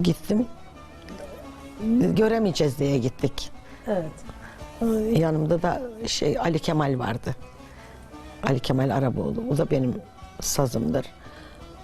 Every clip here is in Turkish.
Gittim. Göremeyeceğiz diye gittik. Evet. Yanımda da şey Ali Kemal vardı. Ali Kemal Araboğlu. O da benim sazımdır.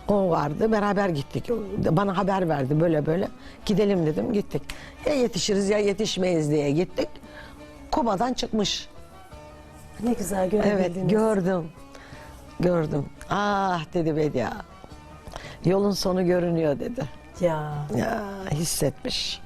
O vardı. Beraber gittik. Bana haber verdi böyle böyle. Gidelim dedim. Gittik. Ya yetişiriz ya yetişmeyiz diye gittik. Komadan çıkmış. Ne güzel Evet görebildiniz. gördüm. Gördüm. Ah dedi Bedia. Yolun sonu görünüyor dedi. Ya. Ya hissetmiş.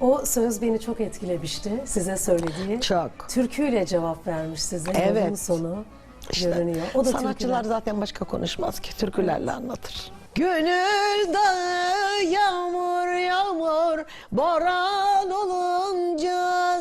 O söz beni çok etkilemişti. Size söylediği. Çok. Türküyle cevap vermiş size. Evet. Yolun sonu İşte görünüyor. O da sanatçılar türküler. zaten başka konuşmaz ki türkülerle anlatır. Gönül dağı yağmur yağmur boran olunca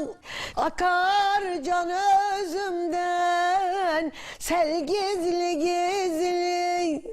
akar can özümden sel gizli gizli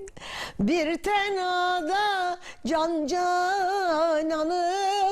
bir tenada can cananı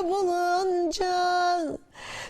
bulunca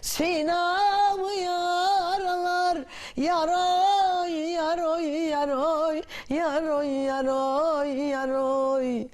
Sinamı yaralar yaroy yaroy yaroy yaroy yaroy yaroy.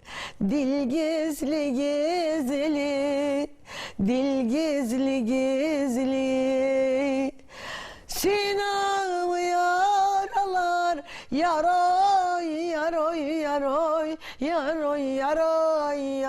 Dil gizli gizli dil gizli gizli. Sinamı yaralar yaroy yaroy yaroy yaroy yaroy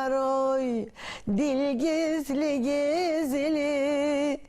yaroy Dil gizli gizli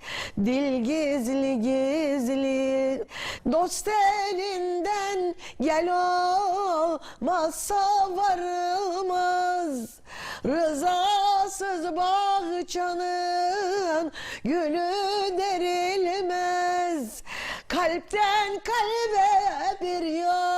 dil gizli gizli. Dost elinden gel olmazsa varılmaz. Rızasız bahçanın gülü derilmez. Kalpten kalbe bir yol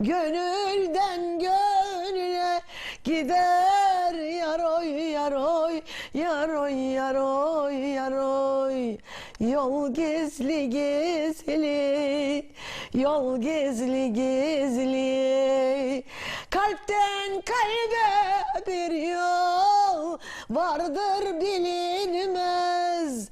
Gönülden gönüle gider yaroy yaroy yaroy yaroy yaroy. Yol gizli gizli yol gizli gizli. Kalpten kalbe bir yol vardır bilinmez.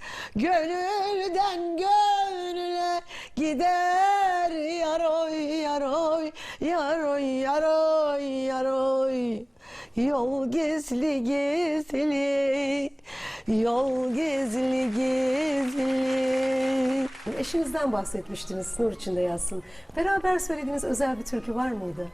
Gönülden Yol gizli gizli yol gizli gizli Eşinizden bahsetmiştiniz. Nur içinde yazsın. Beraber söylediğiniz özel bir türkü var mıydı?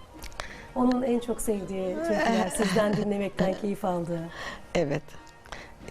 Onun en çok sevdiği türküler, sizden dinlemekten keyif aldığı. Evet.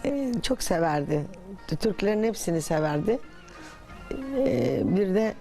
Ee, çok severdi. Türklerin hepsini severdi. Ee, bir de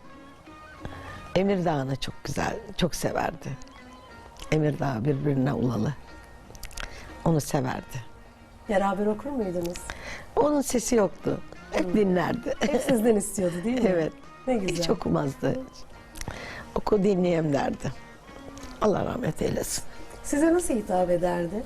Emir Dağı'nı çok güzel, çok severdi. Emir Dağı birbirine ulalı. Onu severdi. Beraber okur muydunuz? Onun sesi yoktu. Hep dinlerdi. Hep sizden istiyordu değil mi? evet. Ne güzel. Hiç okumazdı. Oku dinleyeyim derdi. Allah rahmet eylesin. Size nasıl hitap ederdi?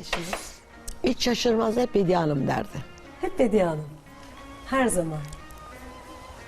Eşiniz. Hiç şaşırmaz hep Bediye Hanım derdi. Hep Bediye Hanım. Her zaman.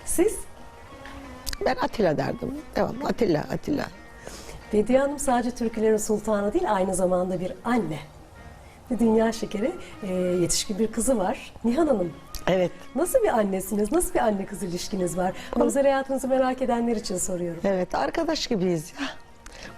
Siz? Ben Atilla derdim. Devam Atilla, Atilla. Bediye Hanım sadece türkülerin sultanı değil, aynı zamanda bir anne. Dünya şekeri, e, yetişkin bir kızı var. Nihan Hanım, Evet. nasıl bir annesiniz, nasıl bir anne kız ilişkiniz var? Özel hayatınızı merak edenler için soruyorum. Evet arkadaş gibiyiz ya.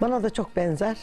Bana da çok benzer.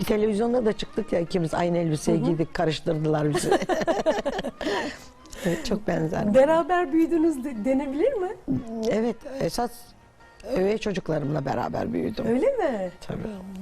Bir televizyonda da çıktık ya ikimiz aynı elbiseyi giydik karıştırdılar bizi. evet çok benzer. Beraber büyüdünüz de- denebilir mi? Evet esas öve çocuklarımla beraber büyüdüm. Öyle mi? Tabii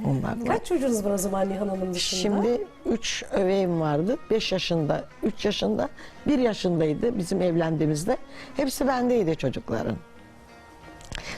onlarla. Kaç çocuğunuz var o zaman Nihan Hanım dışında? Şimdi üç öveyim vardı. Beş yaşında, üç yaşında, bir yaşındaydı bizim evlendiğimizde. Hepsi bendeydi çocukların.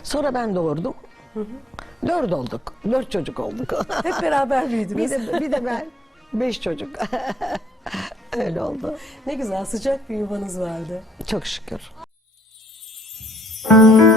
Sonra ben doğurdum. Dört olduk. Dört çocuk olduk. Hep beraber büyüdünüz. bir de bir de ben beş çocuk. Öyle oldu. Ne güzel sıcak bir yuvanız vardı. Çok şükür. Ee,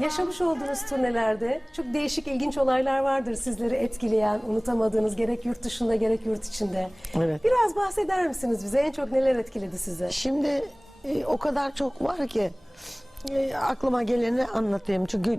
Yaşamış olduğunuz turnelerde çok değişik, ilginç olaylar vardır sizleri etkileyen, unutamadığınız gerek yurt dışında gerek yurt içinde. Evet. Biraz bahseder misiniz bize? En çok neler etkiledi sizi? Şimdi e, o kadar çok var ki e, aklıma geleni anlatayım. Çünkü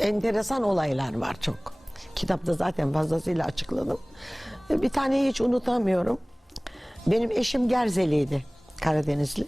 enteresan olaylar var çok. Kitapta zaten fazlasıyla açıkladım. E, Bir taneyi hiç unutamıyorum. Benim eşim Gerzeliydi, Karadenizli.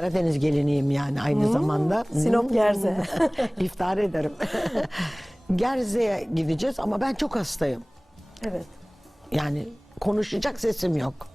Karadeniz geliniyim yani aynı zamanda. Sinop Gerze. İftihar ederim. Gerze'ye gideceğiz ama ben çok hastayım. evet. Yani konuşacak sesim yok.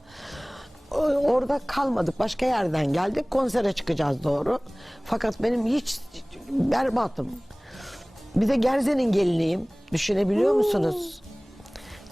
O- Orada kalmadık. Başka yerden geldik. Konsere çıkacağız doğru. Fakat benim hiç berbatım. Bir de Gerze'nin geliniyim. Düşünebiliyor musunuz?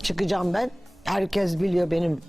Çıkacağım ben. Herkes biliyor benim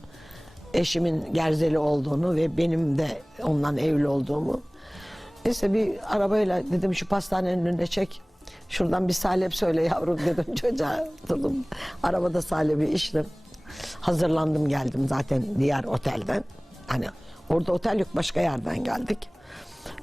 eşimin Gerzeli olduğunu ve benim de ondan evli olduğumu. Neyse bir arabayla dedim şu pastanenin önüne çek. Şuradan bir salep söyle yavrum dedim çocuğa. Durdum. Arabada salebi içtim. Hazırlandım geldim zaten diğer otelden. Hani orada otel yok başka yerden geldik.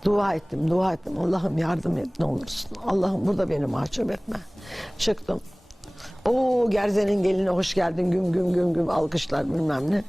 Dua ettim, dua ettim. Allah'ım yardım et ne olursun. Allah'ım burada beni mahcup etme. Çıktım. Oo Gerze'nin geline hoş geldin güm güm güm güm alkışlar bilmem ne.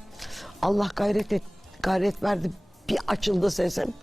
Allah gayret et, gayret verdi. Bir açıldı sesim.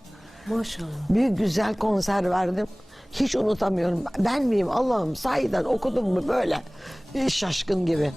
Maşallah. Bir güzel konser verdim. Hiç unutamıyorum. Ben miyim Allah'ım sahiden okudum mu böyle şaşkın gibi.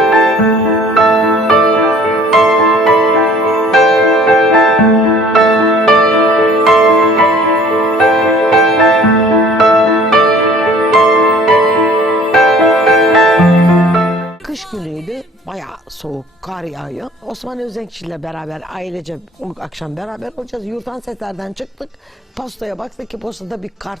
Soğuk, kar yağıyor. Osman Özenkçi ile beraber ailece o akşam beraber olacağız. Yurtan setlerden çıktık. Postaya baktık ki postada bir kart,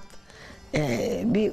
eee, bir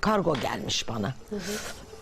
kargo gelmiş bana.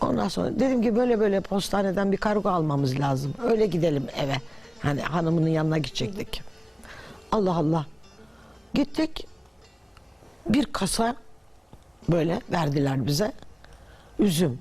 Ondan sonra dedim ki böyle böyle postaneden bir kargo almamız lazım. Öyle gidelim eve. Hani hanımının yanına gidecektik. Allah Allah. Gittik. Bir kasa böyle verdiler bize. Üzüm.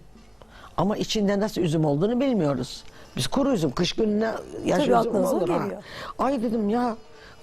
Ama içinde nasıl üzüm olduğunu bilmiyoruz. Biz kuru üzüm, kış gününe yaş Tabii üzüm aklınıza o olur ha. geliyor. Ay dedim ya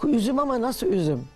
üzüm ama nasıl üzüm?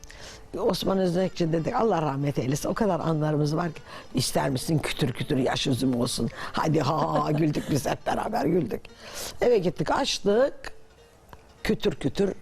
Osman Özdekçi dedik Allah rahmet eylesin. O kadar anlarımız var ki ister misin kütür kütür yaş üzüm olsun. Hadi ha ha güldük biz hep beraber güldük. Eve gittik açtık. Kütür kütür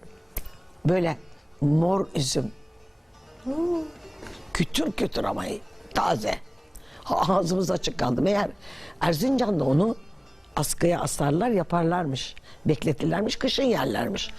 böyle mor üzüm. Kütür kütür ama taze. Ağzımız açık kaldı. Meğer Erzincan'da onu askıya asarlar yaparlarmış. Bekletirlermiş, kışın yerlermiş.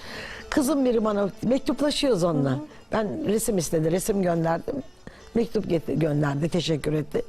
Kızım biri bana mektuplaşıyoruz onunla. Ben resim istedi, resim gönderdim. Mektup gönderdi, teşekkür etti.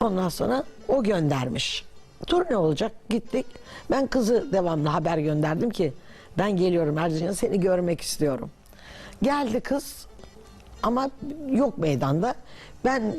Ondan sonra o göndermiş. Dur ne olacak? Gittik. Ben kızı devamlı haber gönderdim ki ben geliyorum Erzincan seni görmek istiyorum. Geldi kız ama yok meydanda. Ben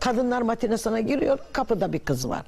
kadınlar matinesine giriyorum. Kapıda bir kız var.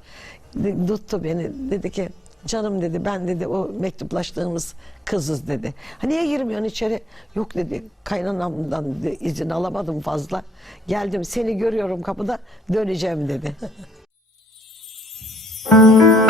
Tuttu beni. Dedi ki canım dedi ben dedi o mektuplaştığımız kızız dedi. Ha niye girmiyorsun içeri? Yok dedi kaynanamdan dedi, izin alamadım fazla. Geldim seni görüyorum kapıda döneceğim dedi.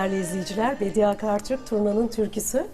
Değerli izleyiciler, Bediye Akartürk Turna'nın türküsü.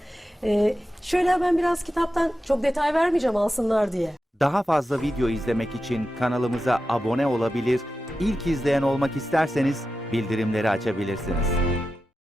Ee, şöyle ben biraz kitaptan çok detay vermeyeceğim alsınlar diye. Daha fazla video izlemek için kanalımıza abone olabilir, ilk izleyen olmak isterseniz bildirimleri açabilirsiniz.